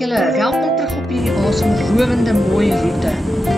julle, welkom terug op hierdie asemrowende mooi roete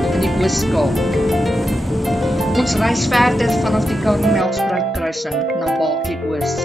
in die Oos-Kaap. Ons reis verder vanaf die Karmelspruit kruising na Baakie Oos,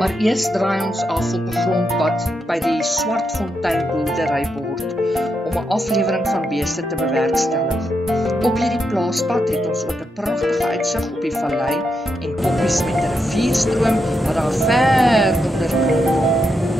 maar eers draai ons af op 'n grondpad by die Swartfontein boerderybord om 'n aflewering van beeste te bewerkstellig. Op hierdie plaaspad het ons ook 'n pragtige uitsig op die vallei en koppies met 'n rivierstroom wat daar ver onder kom.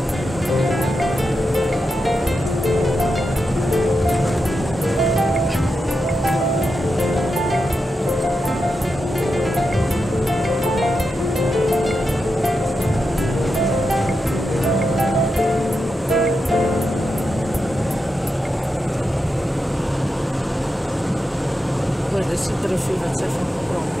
Dis die trofee wat sy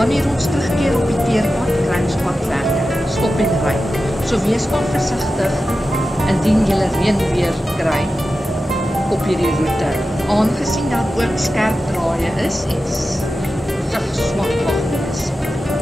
Wanneer ons terugkeer op die teerpad, kry ons pad verder. Stop en ry. So wees maar versigtig indien jy reën weer kry op hierdie roete. Aangesien daar ook skerp draaie is en sig swak wagte is.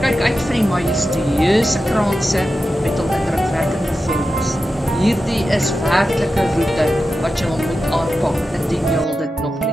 Kyk uit vir die majestueuse kraanse met hul indrukwekkende vorms. Hierdie is werklik 'n roete wat jy moet aanpak indien jy dit nog nie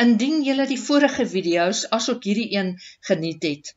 Indien julle die vorige video's asook hierdie een geniet het,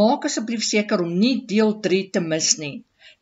maak asseblief seker om nie deel 3 te mis nie.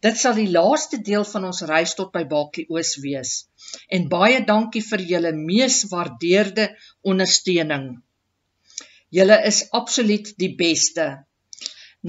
Dit sal die laaste deel van ons reis tot by Bakie Oos wees. En baie dankie vir julle mees waardeerde ondersteuning. Julle is absoluut die beste.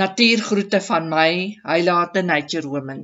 Natuurgroete van my, Heilate Nature Woman.